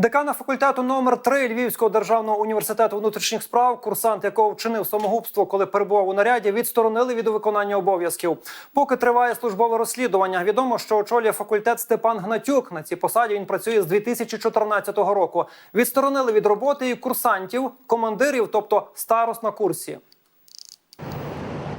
Декана факультету номер 3 Львівського державного університету внутрішніх справ, курсант якого вчинив самогубство, коли перебував у наряді, відсторонили від виконання обов'язків. Поки триває службове розслідування, відомо, що очолює факультет Степан Гнатюк. На цій посаді він працює з 2014 року. Відсторонили від роботи і курсантів, командирів, тобто старост на курсі.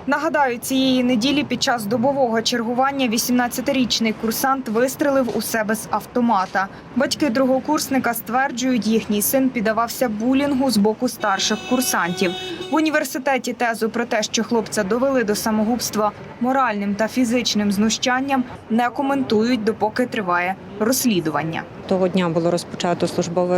Нагадаю, цієї неділі під час добового чергування 18-річний курсант вистрелив у себе з автомата. Батьки другокурсника стверджують, їхній син піддавався булінгу з боку старших курсантів. В університеті тезу про те, що хлопця довели до самогубства моральним та фізичним знущанням, не коментують, допоки триває розслідування. Того дня було розпочато службове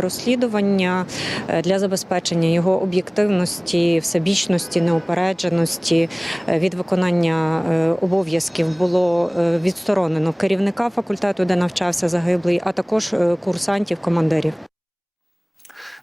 розслідування е, для забезпечення його об'єктивності, всебічності, неупередженості. Е, Від виконання е, обов'язків було е, відсторонено керівника факультету, де навчався загиблий, а також курсантів, командирів.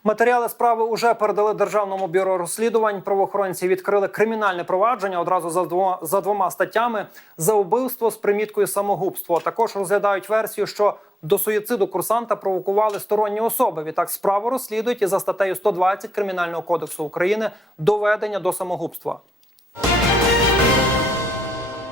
Матеріали справи уже передали державному бюро розслідувань. Правоохоронці відкрили кримінальне провадження одразу за двома за двома статтями за вбивство з приміткою самогубство. Також розглядають версію, що до суїциду курсанта провокували сторонні особи. Відтак справу розслідують і за статтею 120 кримінального кодексу України доведення до самогубства.